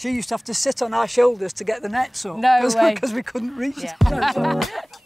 She used to have to sit on our shoulders to get the nets up. No way. Because we couldn't reach Yeah. it.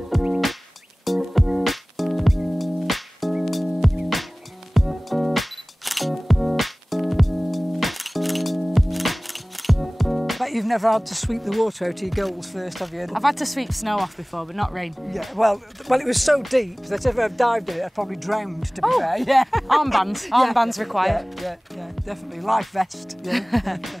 you've never had to sweep the water out of your goals first, have you? I've had to sweep snow off before, but not rain. Yeah, well, well, it was so deep that if I'd dived in it, I'd probably drowned, to be Oh. fair. Yeah. Armbands, armbands required. Yeah, yeah, yeah, definitely. Life vest. Yeah.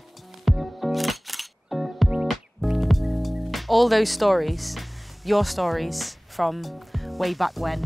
All those stories, your stories from way back when,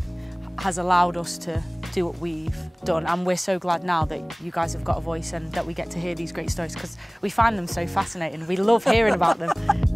has allowed us to do what we've done. And we're so glad now that you guys have got a voice and that we get to hear these great stories because we find them so fascinating. We love hearing about them.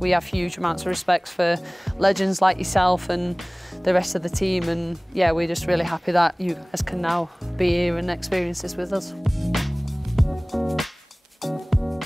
We have huge amounts of respect for legends like yourself and the rest of the team and yeah, we're just really happy that you guys can now be here and experience this with us.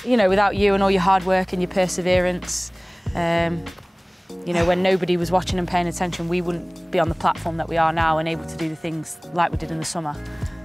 you know, without you and all your hard work and your perseverance, um, you know, when nobody was watching and paying attention, we wouldn't be on the platform that we are now and able to do the things like we did in the summer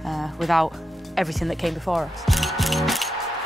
uh, without everything that came before us.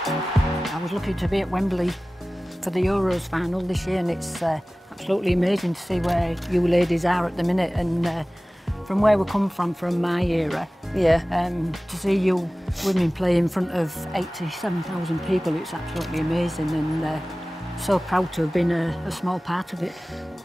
I was lucky to be at Wembley for the Euros final this year, and it's uh, absolutely amazing to see where you ladies are at the minute. And uh, from where we come from, from my era, Yeah. um, to see you women play in front of 87,000 people, it's absolutely amazing. And uh, so proud to have been a, a small part of it.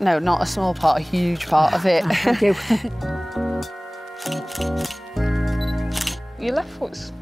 No, not a small part, a huge part of it. Ah, thank you. Your left foot's.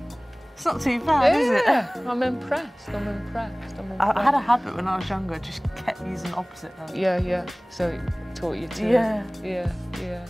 It's not too bad, is it? I'm impressed. I'm impressed. I'm impressed. I, I had a habit when I was younger, just kept using opposite hand. Yeah, yeah. So it taught you to. Yeah. Yeah, yeah.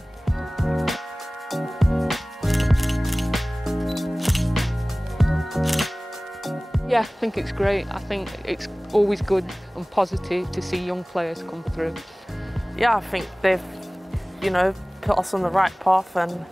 Yeah, I think it's great. I think it's always good and positive to see young players come through. Yeah, I think they've, you know, put us on the right path and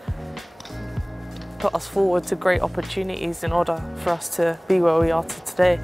put us forward to great opportunities in order for us to be where we are to today.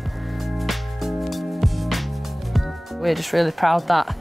We're just really proud that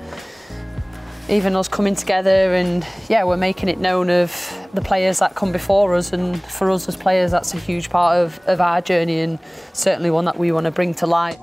even us coming together and yeah, we're making it known of the players that come before us and for us as players that's a huge part of, of our journey and certainly one that we want to bring to light.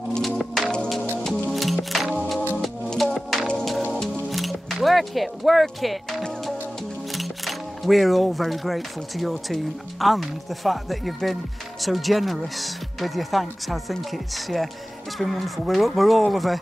Work it, work it. We're all very grateful to your team and the fact that you've been so generous with your thanks. I think it's yeah, it's been wonderful. We're we're all of a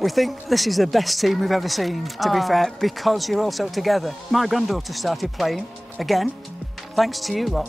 we think this is the best team we've ever seen, to be fair, because you're all so together. My granddaughter started playing again, thanks to you lot.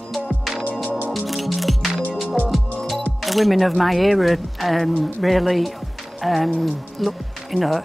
the women of my era um, really um, look, you know,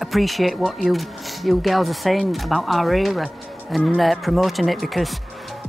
appreciate what you you girls are saying about our era and uh, promoting it because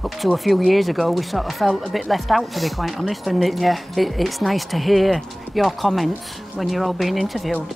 up to a few years ago we sort of felt a bit left out to be quite honest and it, Yeah. it, it's nice to hear your comments when you're all being interviewed.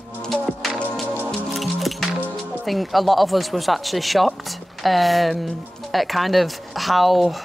I think a lot of us was actually shocked um, at kind of how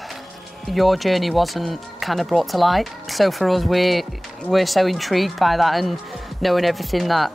your journey wasn't kind of brought to light. So for us, we're, we're so intrigued by that and knowing everything that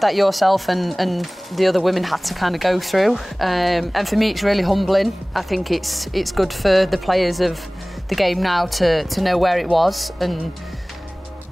that yourself and, and the other women had to kind of go through. Um, and for me, it's really humbling. I think it's it's good for the players of the game now to, to know where it was and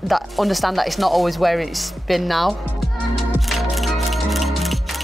that understand that it's not always where it's been now.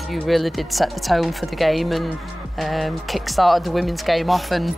You really did set the tone for the game and um, kick-started the women's game off and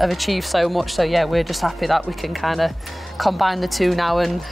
have achieved so much. So yeah, we're just happy that we can kind of combine the two now and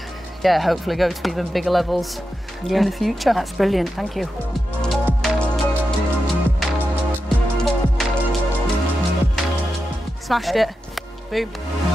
yeah, hopefully go to even bigger levels Yeah. in the future. That's brilliant, thank you. Smashed it. Boom.